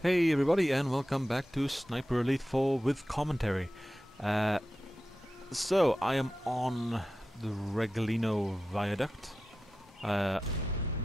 Hey everybody and welcome back to Sniper Elite 4 with commentary. Uh, so, I am on the Regilino Viaduct. Uh,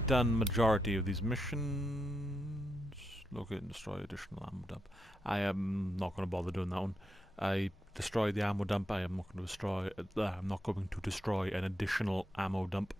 done majority of these missions. Locate and destroy additional ammo dump. I am not going to bother doing that one. I destroyed the ammo dump. I am not going to destroy. Uh, I'm not going to destroy an additional ammo dump.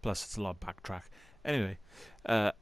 Plus, it's a lot of backtrack. Anyway, uh,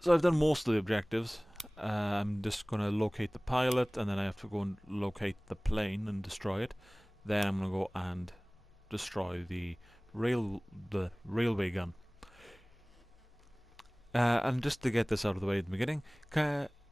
so I've done most of the objectives. Uh, I'm just going to locate the pilot and then I have to go and locate the plane and destroy it. Then I'm going to go and destroy the rail the railway gun. Uh, and just to get this out of the way at the beginning,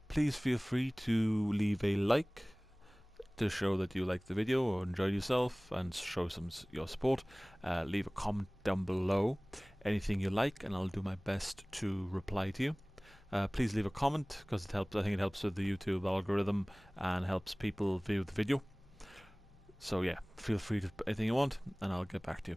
please feel free to leave a like to show that you liked the video or enjoyed yourself and show some your support. Uh, leave a comment down below, anything you like, and I'll do my best to reply to you. Uh, please leave a comment because it helps. I think it helps with the YouTube algorithm and helps people view the video. So yeah, feel free to put anything you want, and I'll get back to you.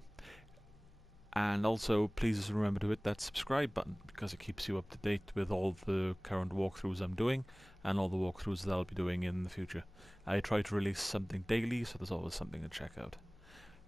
And also, please remember to hit that subscribe button because it keeps you up to date with all the current walkthroughs I'm doing and all the walkthroughs that I'll be doing in the future. I try to release something daily, so there's always something to check out.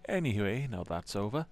Anyway, now that's over,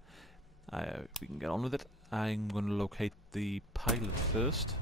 uh, we can get on with it. I'm going to locate the pilot first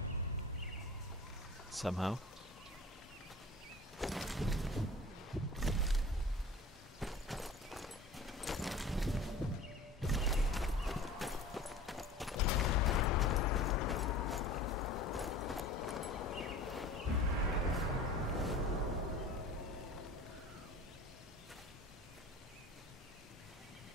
somehow.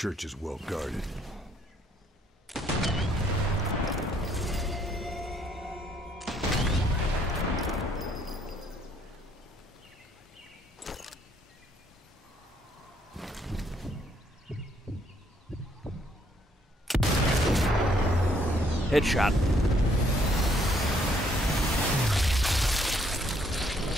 Church is well guarded. Headshot.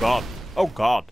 god. Oh god.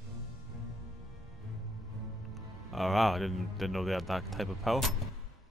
Oh wow, I didn't didn't know they had that type of power.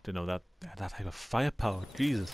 Didn't know that they had that type of firepower. Jesus.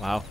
Wow.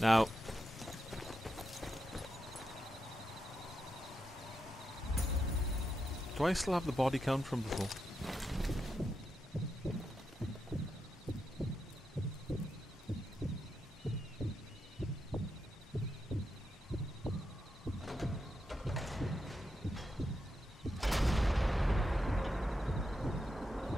Now Do I still have the body count from before?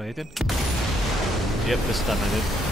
I hit him? Yep, this time I did.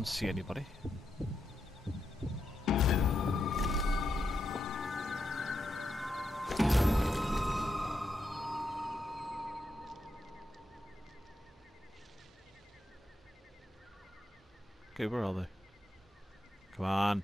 Don't see anybody. Okay, where are they? Come on.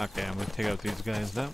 Okay, I'm gonna take out these guys now.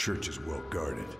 Church is well guarded.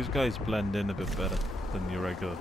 These guys blend in a bit better than your regular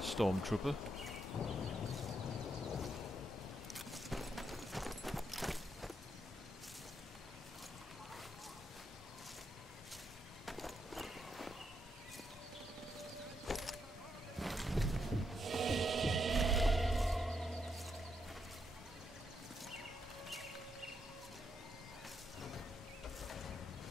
stormtrooper.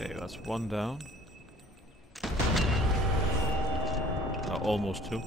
Okay, that's one down. Uh, almost two.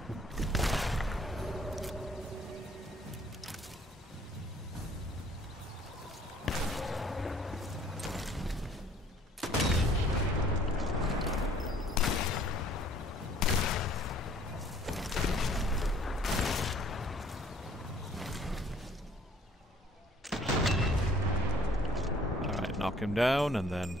Him down and then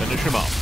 finish him off.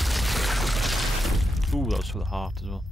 Ooh, that was for the heart as well.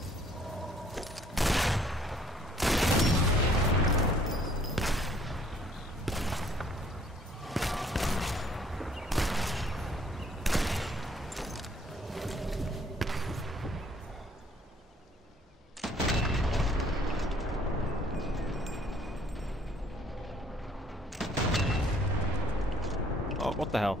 Oh, what the hell?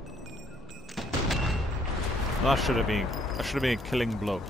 That should have been that should have been a killing blow.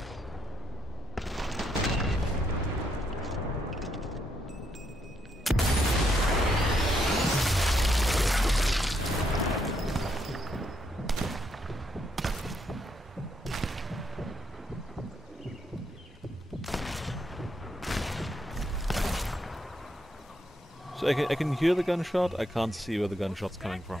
So I can, I can hear the gunshot, I can't see where the gunshot's coming from.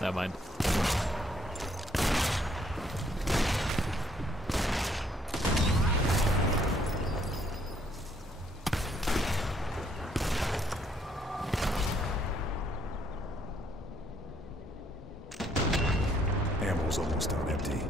Never mind. Ammo's almost on empty.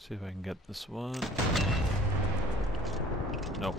See if I can get one. Nope.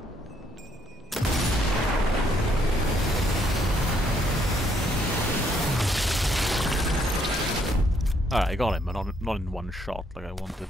Alright, I got him, but not, not in one shot like I wanted.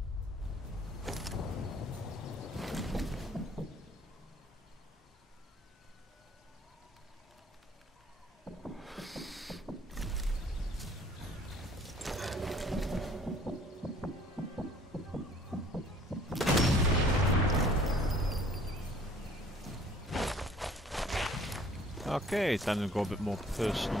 Okay, time to go a bit more personal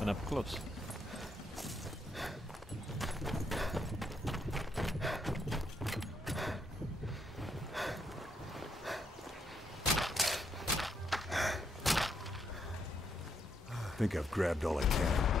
and up close. I think I've grabbed all I can.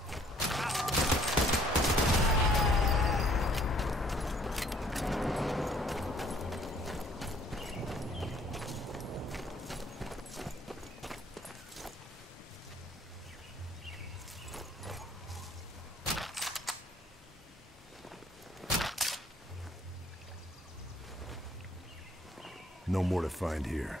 no more to find here.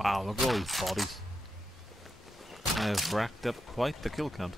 Wow, look at all these bodies. I have racked up quite the kill count.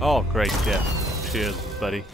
Oh, great death. Cheers, buddy.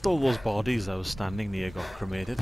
All those bodies I was standing near got cremated.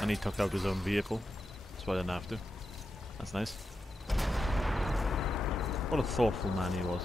And he took out his own vehicle. So I didn't have to. That's nice. What a thoughtful man he was.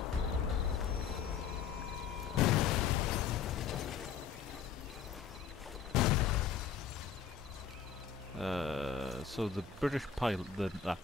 Uh, so the British pilot, the ah,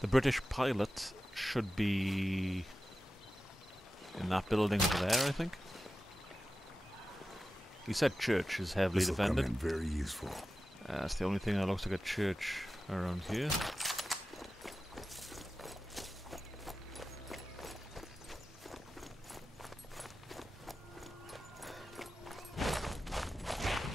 the British pilot should be in that building over there, I think. He said church is heavily This will come defended. in very useful. Uh, that's the only thing that looks like a church around here.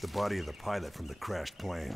The body of the pilot from the crashed plane.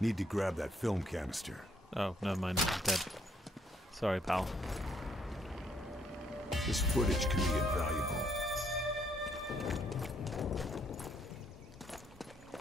Need to grab that film canister. Oh, never mind, he's dead. Sorry, pal. This footage can be invaluable.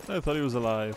I thought he was alive.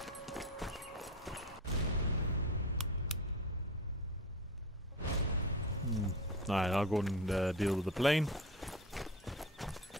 Hmm. Alright, I'll go and uh, deal with the plane.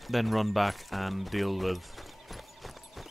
Then run back and deal with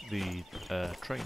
the uh, train.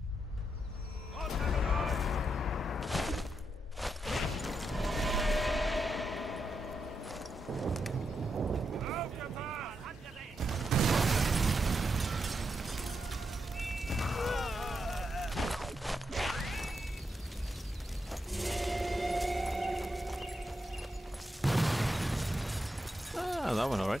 Ah, that went alright.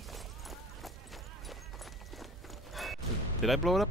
Did I blow it up?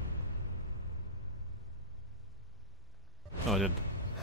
No, I didn't.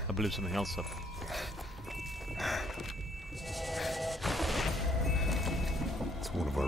I blew something else up.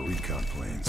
Recon planes.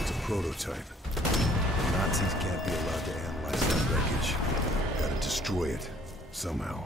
It's a prototype. The Nazis can't be allowed to analyze that wreckage. Gotta destroy it. Somehow.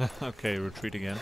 okay, retreat again.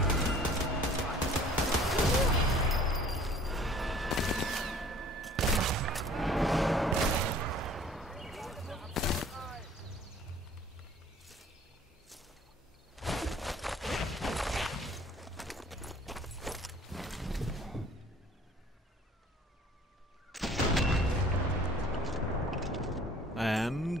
and...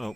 Oh.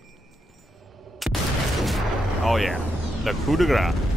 Oh yeah, the coup de grace.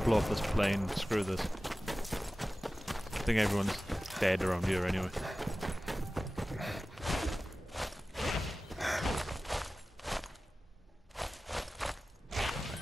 I'm blow up this plane. Screw this. I think everyone's dead around here anyway.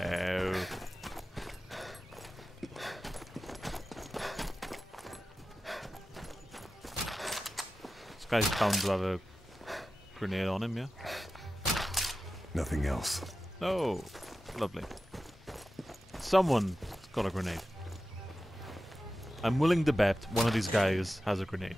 Oh. This guy's bound to have a grenade on him, yeah? Nothing else. Oh, lovely. Someone got a grenade. I'm willing to bet one of these guys has a grenade.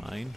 Mine.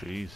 Jeez.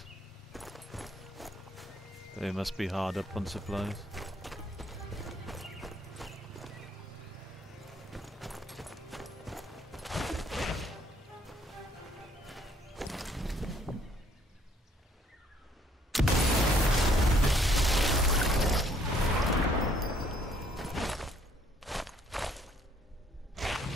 They must be hard up on supplies.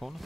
Corner.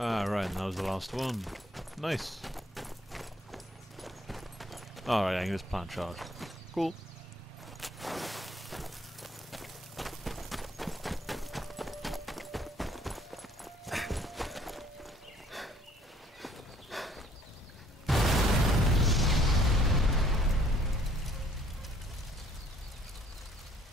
Ah, right, and that was the last one. Nice. Alright, I can just plant charge. Cool.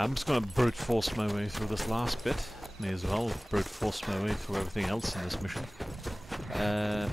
I'm just gonna brute force my way through this last bit. May as well brute force my way through everything else in this mission. Uh,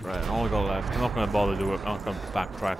right, all I got left. I'm not gonna bother to. I'm not gonna backtrack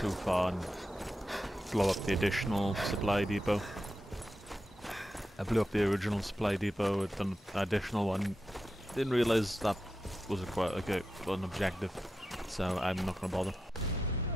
too far and blow up the additional supply depot. I blew up the original supply depot. I've done an additional one. Didn't realize that was a quite a, an objective, so I'm not gonna bother.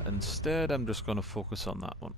Instead, I'm just gonna focus on that one.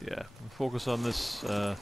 Yeah, focus on this. Uh,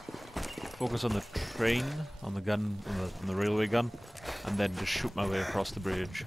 focus on the train, on the gun, on the, on the railway gun, and then just shoot my way across the bridge.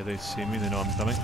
Okay, they see me, they know I'm coming.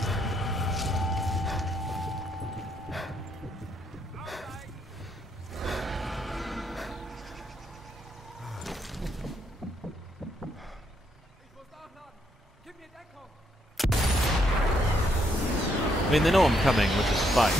I mean, they know I'm coming, which is fine.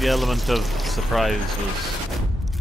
The element of surprise was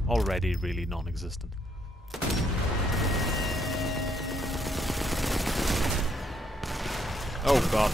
already really non-existent. Oh god.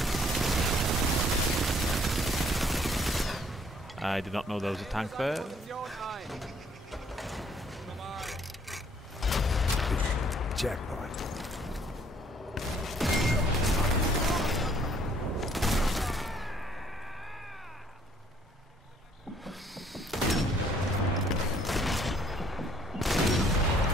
I did not know there was a tank there. Jackpot.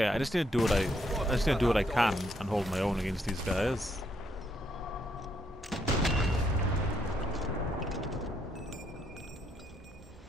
Okay, I just need to do what I I just need to do what I can and hold my own against these guys.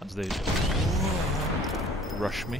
As they rush me.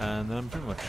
And then I'm pretty much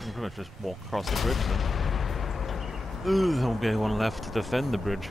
I'm pretty much just walk across the bridge then. Ooh, there won't be anyone left to defend the bridge.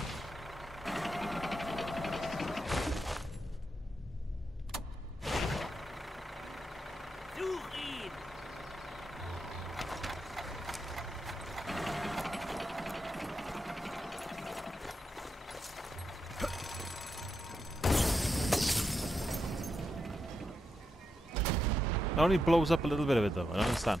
Only blows up a little bit of it though, I don't understand.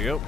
We go.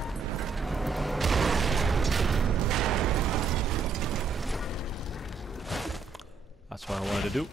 That's what I wanted to do.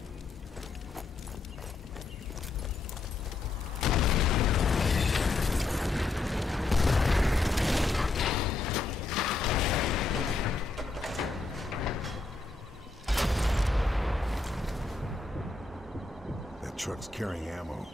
That truck's carrying ammo.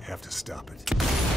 Have to stop it.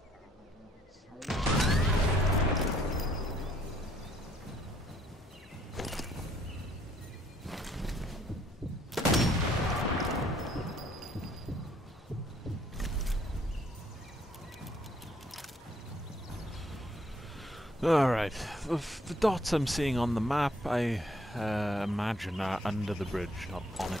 Alright, the, the dots I'm seeing on the map, I uh, imagine are under the bridge, not on it.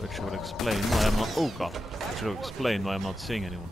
Which would explain why I'm not- oh god, which would explain why I'm not seeing anyone.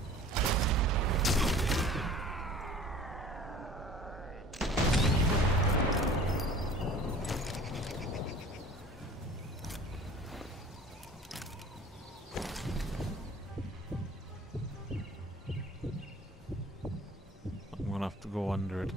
to go under it.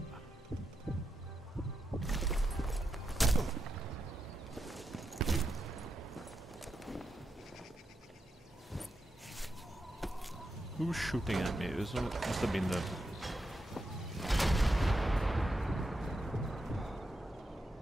Who's shooting at me? This must have been the...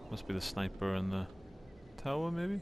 Must be the sniper in the tower, maybe?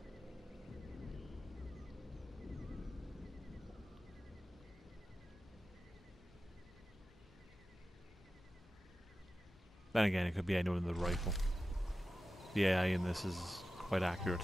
Then again, it could be anyone with a rifle. The AI in this is quite accurate,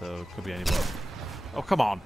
so it could be anyone. Oh, come on!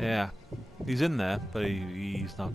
Yeah, he's in there, but he, he's not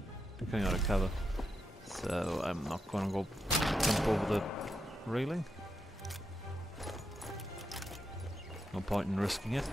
coming out of cover. So I'm not going to go jump over the railing. No point in risking it.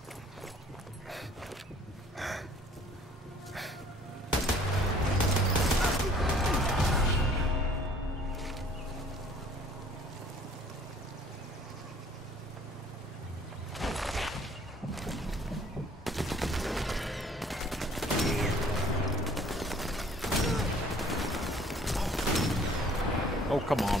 Come on.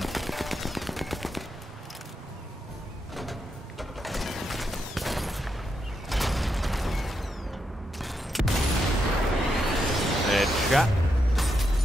Headshot.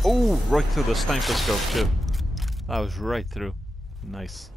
Oh, right through the sniper scope too. That was right through. Nice.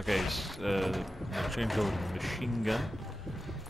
Okay, s- uh, change over to machine gun.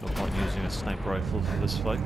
No point using a sniper rifle for this fight.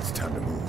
It's time to move.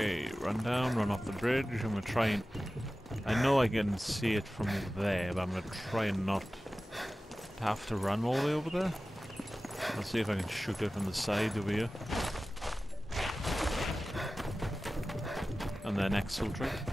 Okay, run down, run off the bridge. I'm gonna try and. I know I can see it from there, but I'm gonna try and not have to run all the way over there. Let's see if I can shoot it from the side over here. And then exfiltrate.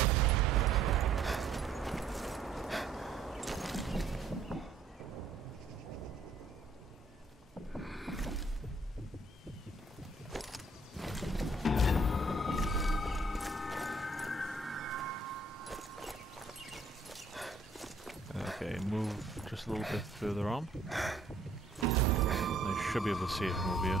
Should be able to see it from over here.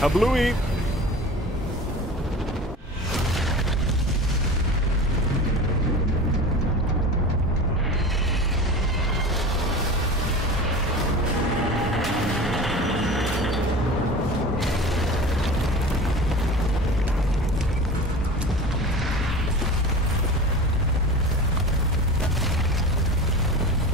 Kablooey!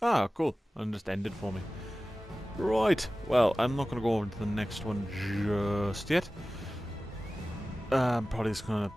Ah, cool. And just ended for me. Right. Well, I'm not going to go over to the next one just yet. I'm probably just going to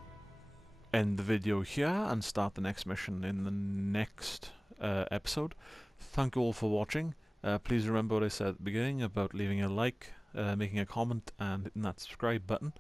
end the video here and start the next mission in the next uh, episode. Thank you all for watching. Uh, please remember what I said at the beginning about leaving a like, uh, making a comment, and hitting that subscribe button.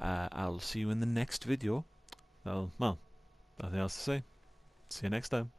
Uh, I'll see you in the next video. Well, well, nothing else to say. See you next time.